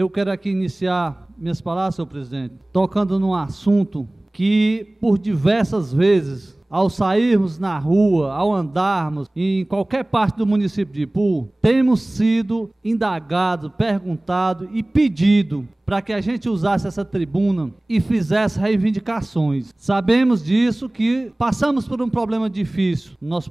eu quero aqui iniciar minhas palavras, senhor presidente, tocando num assunto que por diversas vezes ao sairmos na rua, ao andarmos em qualquer parte do município de Ipu, temos sido indagados, perguntados e pedido para que a gente usasse essa tribuna e fizesse reivindicações. Sabemos disso que passamos por um problema difícil no nosso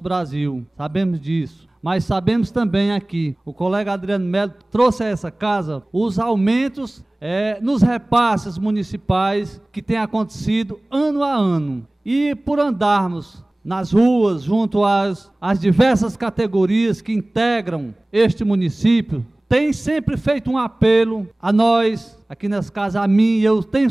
Brasil, sabemos disso. Mas sabemos também aqui, o colega Adriano Melo trouxe a essa casa os aumentos é, nos repasses municipais que têm acontecido ano a ano. E por andarmos nas ruas, junto às, às diversas categorias que integram este município, tem sempre feito um apelo a nós, aqui nessa casa, a mim, e eu tenho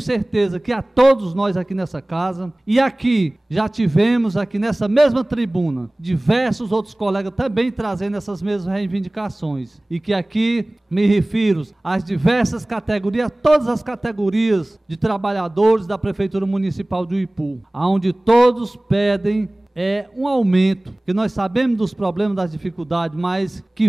certeza que a todos nós aqui nessa casa, e aqui já tivemos aqui nessa mesma tribuna diversos outros colegas também trazendo essas mesmas reivindicações, e que aqui me refiro às diversas categorias, todas as categorias de trabalhadores da Prefeitura Municipal do Ipu, onde todos pedem é um aumento, que nós sabemos dos problemas, das dificuldades, mas que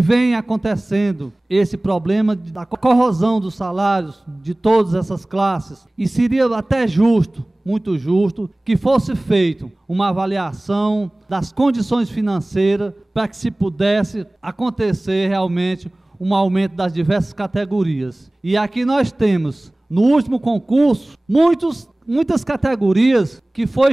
vem acontecendo esse problema da corrosão dos salários de todas essas classes. E seria até justo, muito justo, que fosse feito uma avaliação das condições financeiras para que se pudesse acontecer realmente um aumento das diversas categorias. E aqui nós temos, no último concurso, muitos, muitas categorias que foi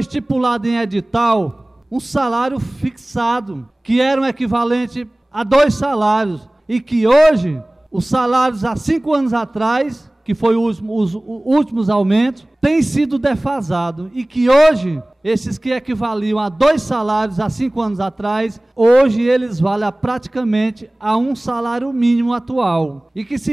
estipulado em edital um salário fixado, que era um equivalente a dois salários, e que hoje, os salários há cinco anos atrás, que foi os, os, os últimos aumentos, têm sido defasados, e que hoje, esses que equivaliam a dois salários há cinco anos atrás, hoje eles valem praticamente a um salário mínimo atual. E que se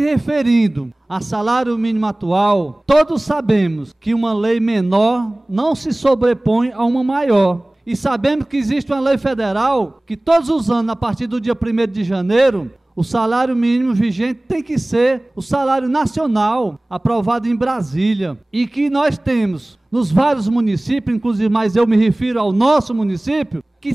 referindo a salário mínimo atual, todos sabemos que uma lei menor não se sobrepõe a uma maior. E sabemos que existe uma lei federal que todos os anos, a partir do dia 1 de janeiro, o salário mínimo vigente tem que ser o salário nacional aprovado em Brasília. E que nós temos nos vários municípios, inclusive, mas eu me refiro ao nosso município, que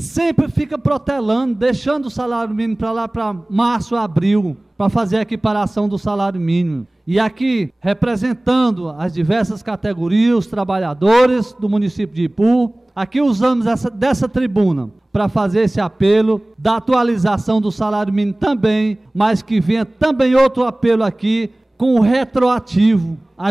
sempre fica protelando, deixando o salário mínimo para lá para março, abril, para fazer a equiparação do salário mínimo. E aqui, representando as diversas categorias, os trabalhadores do município de Ipu, aqui usamos essa, dessa tribuna para fazer esse apelo da atualização do salário mínimo também, mas que venha também outro apelo aqui com o retroativo a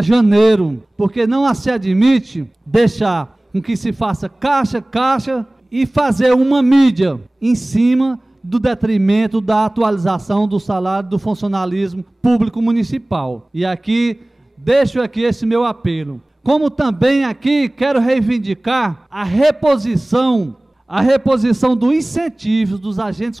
janeiro, porque não se admite deixar com que se faça caixa, caixa e fazer uma mídia em cima do detrimento da atualização do salário do funcionalismo público municipal. E aqui deixo aqui esse meu apelo. Como também aqui quero reivindicar a reposição a reposição do incentivo dos agentes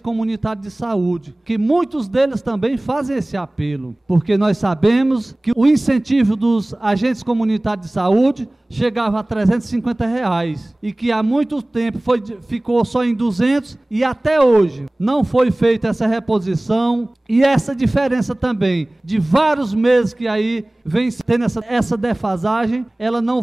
comunitários de saúde, que muitos deles também fazem esse apelo, porque nós sabemos que o incentivo dos agentes comunitários de saúde chegava a 350 reais e que há muito tempo foi, ficou só em 200 e até hoje não foi feita essa reposição e essa diferença também de vários meses que aí vem tendo essa, essa defasagem, ela não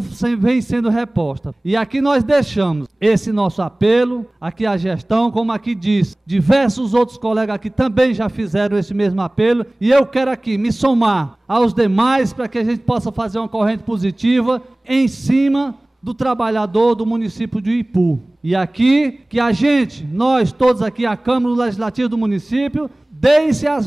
vem sendo reposta. E aqui nós deixamos esse nosso apelo, aqui a gestão, como aqui diz, diversos outros colegas aqui também já fizeram esse mesmo apelo e eu quero aqui me somar aos demais para que a gente possa fazer uma corrente positiva em cima do trabalhador do município de Ipu. E aqui, que a gente, nós todos aqui, a Câmara Legislativa do município, deem-se as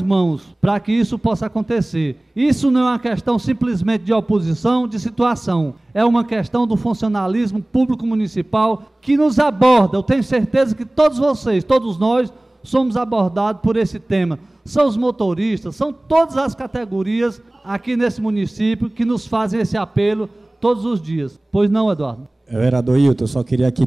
mãos para que isso possa acontecer. Isso não é uma questão simplesmente de oposição, de situação. É uma questão do funcionalismo público municipal que nos aborda. Eu tenho certeza que todos vocês, todos nós, somos abordados por esse tema. São os motoristas, são todas as categorias aqui nesse município que nos fazem esse apelo todos os dias. Pois não, Eduardo? Vereador Hilton, eu só queria aqui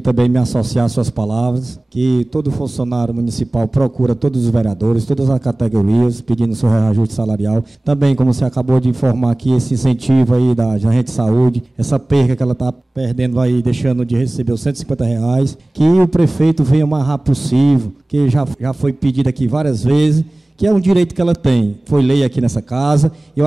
também me associar às suas palavras, que todo funcionário municipal procura todos os vereadores, todas as categorias, pedindo seu reajuste salarial. Também, como você acabou de informar aqui, esse incentivo aí da agente de saúde, essa perca que ela está perdendo aí, deixando de receber os 150 reais, que o prefeito venha o mais rápido possível, que já, já foi pedido aqui várias vezes, que é um direito que ela tem. Foi lei aqui nessa casa, eu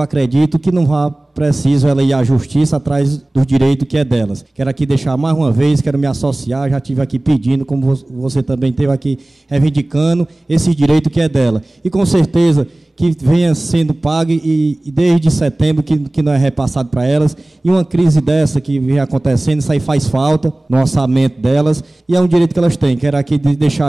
acredito que não vai preciso ela ir à justiça atrás do direito que é delas. Quero aqui deixar mais uma vez, quero me associar, já tive aqui pedindo, como você também teve aqui reivindicando esse direito que é dela. E com certeza que venha sendo pago e, e desde setembro que, que não é repassado para elas. E uma crise dessa que vem acontecendo, isso aí faz falta no orçamento delas e é um direito que elas têm. Quero aqui deixar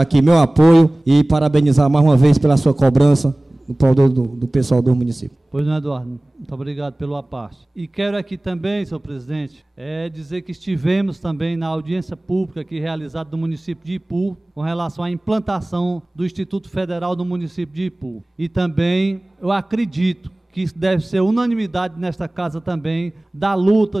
aqui meu apoio e parabenizar mais uma vez pela sua cobrança no prol do, do, pessoal do município. Pois não, Eduardo. Muito obrigado pelo aparte. E quero aqui também, senhor presidente, é dizer que estivemos também na audiência pública aqui realizada no município de Ipu, com relação à implantação do Instituto Federal no município de Ipu. E também eu acredito que isso deve ser unanimidade nesta casa também, da luta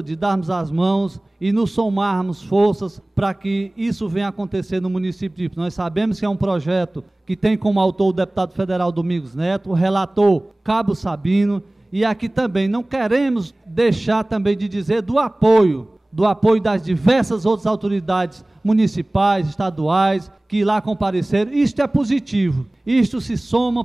de darmos as mãos e nos somarmos forças para que isso venha acontecer no município de Ipu. Nós sabemos que é um projeto que tem como autor o deputado federal Domingos Neto, o relator Cabo Sabino, e aqui também não queremos deixar também de dizer do apoio, do apoio das diversas outras autoridades municipais, estaduais, que lá compareceram. Isto é positivo. Isto se soma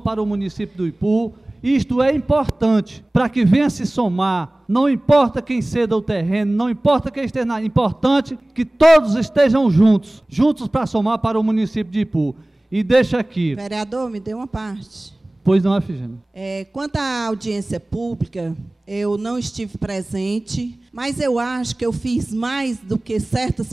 para o município do Ipu isto é importante para que venha se somar. Não importa quem ceda o terreno, não importa quem esteja, é importante que todos estejam juntos, juntos para somar para o município de Ipu. E deixa aqui. Vereador, me dê uma parte. Pois não, Efigênia. É, quanto à audiência pública, eu não estive presente, mas eu acho que eu fiz mais do que certas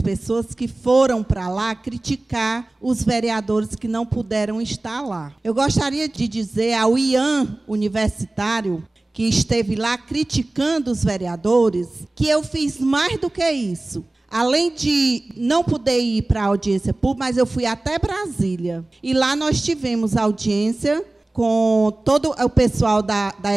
pessoas que foram para lá criticar os vereadores que não puderam estar lá. Eu gostaria de dizer ao IAN universitário que esteve lá criticando os vereadores, que eu fiz mais do que isso. Além de não poder ir para a audiência pública, mas eu fui até Brasília. E lá nós tivemos audiência com todo o pessoal da, da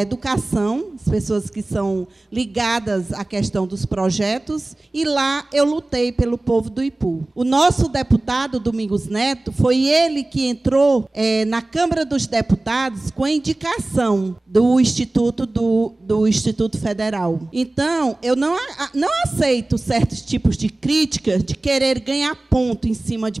educação, as pessoas que são ligadas à questão dos projetos, e lá eu lutei pelo povo do Ipu. O nosso deputado, Domingos Neto, foi ele que entrou é, na Câmara dos Deputados com a indicação do Instituto, do, do Instituto Federal. Então, eu não, não aceito certos tipos de críticas de querer ganhar ponto em cima de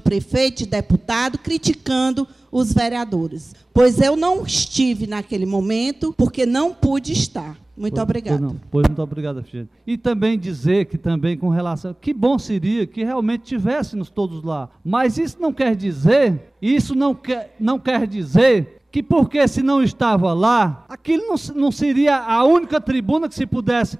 prefeito e deputado, criticando os vereadores. Pois eu não estive naquele momento, porque não pude estar. Muito pois, obrigada. Pois, pois muito obrigada, Figênia. E também dizer que também com relação, que bom seria que realmente tivéssemos todos lá. Mas isso não quer dizer, isso não quer, não quer dizer que porque se não estava lá, aquilo não, não, seria a única tribuna que se pudesse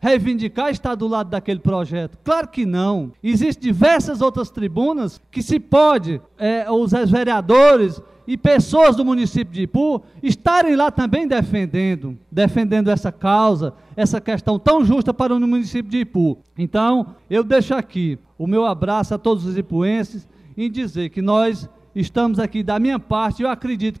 reivindicar estar do lado daquele projeto. Claro que não. Existem diversas outras tribunas que se pode, é, os vereadores, e pessoas do município de Ipu estarem lá também defendendo, defendendo essa causa, essa questão tão justa para o município de Ipu. Então, eu deixo aqui o meu abraço a todos os ipuenses em dizer que nós estamos aqui da minha parte, eu acredito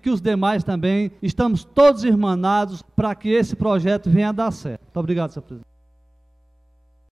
que os demais também, estamos todos irmanados para que esse projeto venha a dar certo. Muito obrigado, senhor presidente.